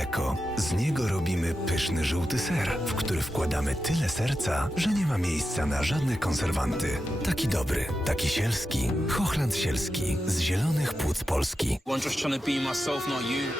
Eko. Z niego robimy pyszny żółty ser, w który wkładamy tyle serca, że nie ma miejsca na żadne konserwanty. Taki dobry, taki sielski. Hochland Sielski z zielonych płuc Polski. I'm just trying to be myself, not you.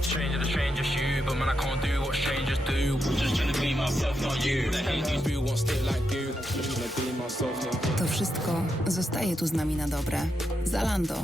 Stranger to stranger, you, but man, I can't do what strangers do. Just trying to be myself, not you. The haters real won't stay like you. Just trying to be myself, not To wszystko zostaje tu z nami na dobre. Zalando.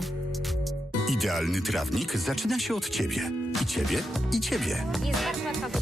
Idealny trawnik zaczyna się od ciebie. I ciebie, i ciebie.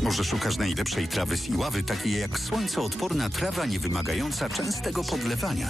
Może szukasz najlepszej trawy z Iławy, takiej jak słońcoodporna trawa niewymagająca częstego podlewania.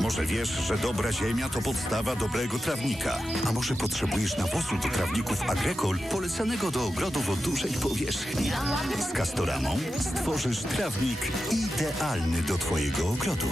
Może wiesz, że dobra ziemia to podstawa dobrego trawnika. A może potrzebujesz nawozu do trawników Agrykol polecanego do ogrodów o dużej powierzchni. Z Castoramą stworzysz trawnik idealny do twojego ogrodu.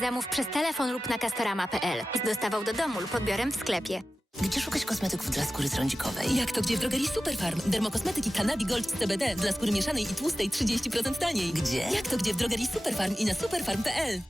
Zamów przez telefon lub na castorama.pl. Z dostawą do domu lub odbiorem w sklepie. Gdzie szukać kosmetyków dla skóry trądzikowej? Jak to gdzie? W drogerii Superfarm. Dermokosmetyki Cannabis Gold z CBD dla skóry mieszanej i tłustej 30% taniej. Gdzie? Jak to gdzie? W drogerii Superfarm i na superfarm.pl.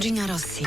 Gina Rossi.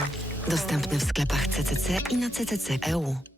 Dostępny w sklepach CCC i na ccc.eu.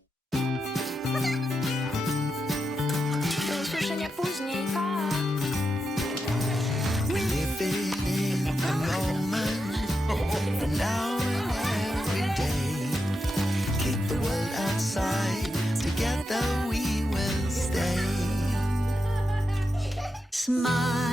Smile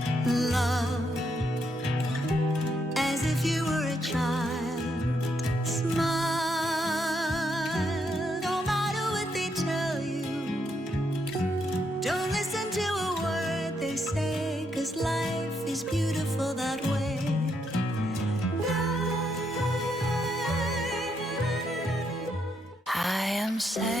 I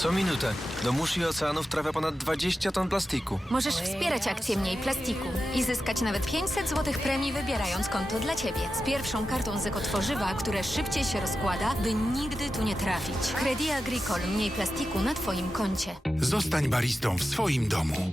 Co minutę do mórz i oceanów trafia ponad 20 ton plastiku. Możesz wspierać akcję Mniej Plastiku i zyskać nawet 500 zł premii wybierając konto dla Ciebie. Z pierwszą kartą z ekotworzywa, które szybciej się rozkłada, by nigdy tu nie trafić. Credit Agricole Mniej Plastiku na Twoim koncie. Zostań baristą w swoim domu.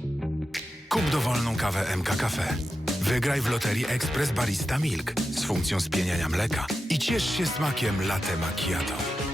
Kup dowolną kawę MK Cafe. Wygraj w loterii Express Barista Milk z funkcją spieniania mleka i ciesz się smakiem latte macchiato.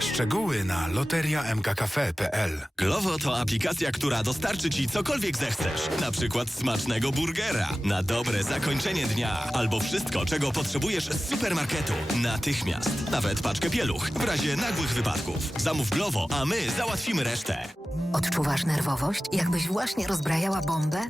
Szczegóły na loteriamkcafe.pl Glovo to aplikacja, która dostarczy Ci cokolwiek zechcesz. Na przykład smacznego burgera, na dobre zakończenie dnia, albo wszystko, czego potrzebujesz z supermarketu. Natychmiast. Nawet paczkę pieluch, w razie nagłych wypadków. Zamów Glovo, a my załatwimy resztę. Odczuwasz nerwowość? Jakbyś właśnie rozbrajała bombę?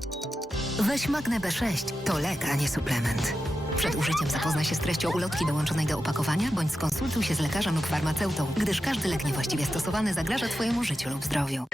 Weź Magnę B6. To lek, a nie suplement. Przed użyciem zapoznaj się z treścią ulotki dołączonej do opakowania, bądź skonsultuj się z lekarzem lub farmaceutą, gdyż każdy lek niewłaściwie stosowany zagraża Twojemu życiu lub zdrowiu.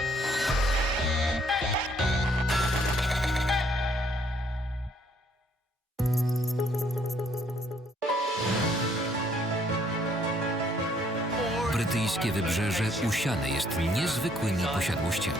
Brytyjskie wybrzeże usiane jest niezwykłymi posiadłościami.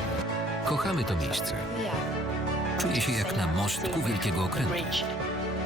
Kochamy to miejsce. Czuję się jak na mostku Wielkiego Okrętu.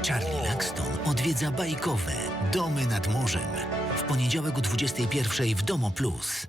Charlie Langston odwiedza bajkowe Domy nad Morzem. W poniedziałek o 21 w Domo Plus.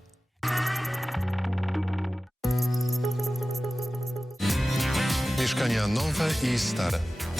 Mieszkania nowe i stare,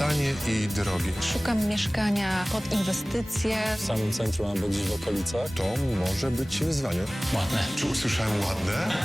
tanie i drogie. Szukam mieszkania pod inwestycje. W samym centrum albo gdzieś w okolicach. To może być wyzwanie. Ładne. Czy usłyszałem ładne?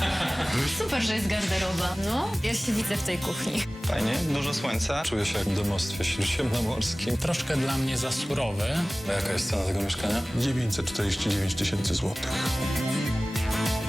Super, że jest garderoba. No, ja się widzę w tej kuchni. Fajnie, dużo słońca. Czuję się jak w domostwie śródziemnomorskim. Troszkę dla mnie za surowy. A jaka jest cena tego mieszkania? 949 tysięcy złotych.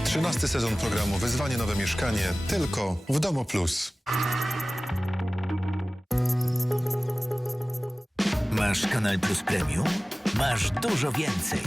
Trzynasty sezon programu Wyzwanie Nowe Mieszkanie tylko w Domo Plus. Masz Kanal Plus Premium? Masz dużo więcej.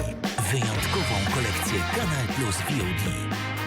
Wyjątkową kolekcję Kanal Plus VOD.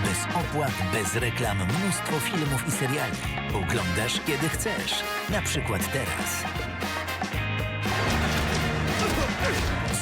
Bez opłat, bez reklam, mnóstwo filmów i seriali. Oglądasz kiedy chcesz. Na przykład teraz.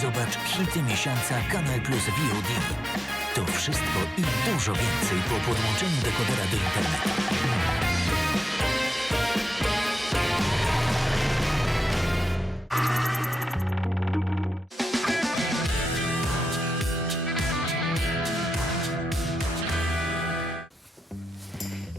Zobacz hity miesiąca Kanal Plus VOD. To wszystko i dużo więcej po podłączeniu dekodera do internetu.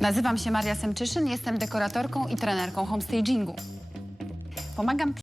Nazywam się Maria Semczyszyn, jestem dekoratorką i trenerką homestagingu. Pomagam